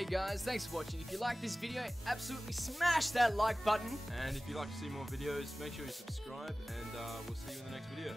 Hey guys, thanks for watching. If you like this video, absolutely smash that like button. And if you'd like to see more videos, make sure you subscribe, and uh, we'll see you in the next video.